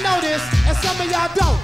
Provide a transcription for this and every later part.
some of y'all don't.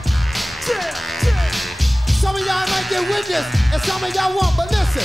Some of y'all might get witness, and some of y'all won't, but listen,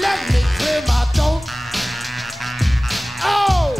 let me clear my throat. Oh!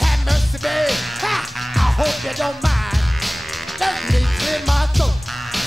Have mercy, babe. Ha! I hope you don't mind. Let me clear my throat.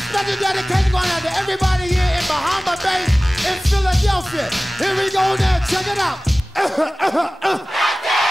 Special dedication going out to everybody here in Bahama Bay, in Philadelphia. Here we go now, check it out. Uh-huh, uh-huh, uh-huh.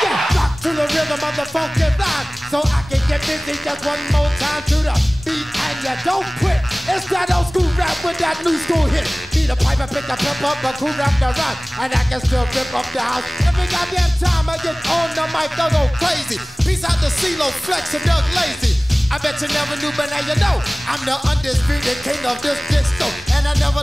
Yeah, rock to the rhythm of the funky rhyme, so I can get busy just one more time to the beat, and you don't quit. It's that old school rap with that new school hit. Be the piper, pick the pep up, a cool rap the rhyme, and I can still rip up the house. Every goddamn time I get on the mic, I go crazy. Peace out to CeeLo, Flex, and Doug Lazy. I bet you never knew, but now you know. I'm the undisputed king of this disco. And I never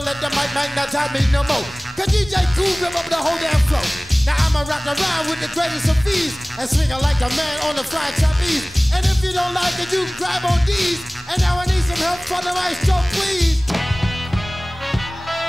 let the mic magnetize me no more. Cause DJ Kool rip up the whole damn flow. I'ma rock around with the greatest of ease and swing it like a man on the flying trapeze. And if you don't like it, you grab on these. And now I need some help from the maestro, please.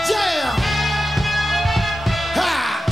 Jam! Ha!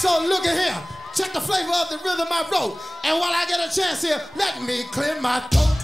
So look at here. Check the flavor of the rhythm I wrote. And while I get a chance here, let me clear my throat.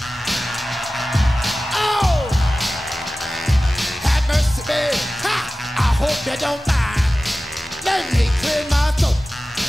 Oh! Have mercy, babe. Ha! I hope you don't mind. Let me clear my throat.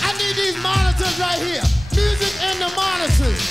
I need these monitors right here. Music and the monitors.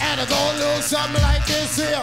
And it go a little something like this here.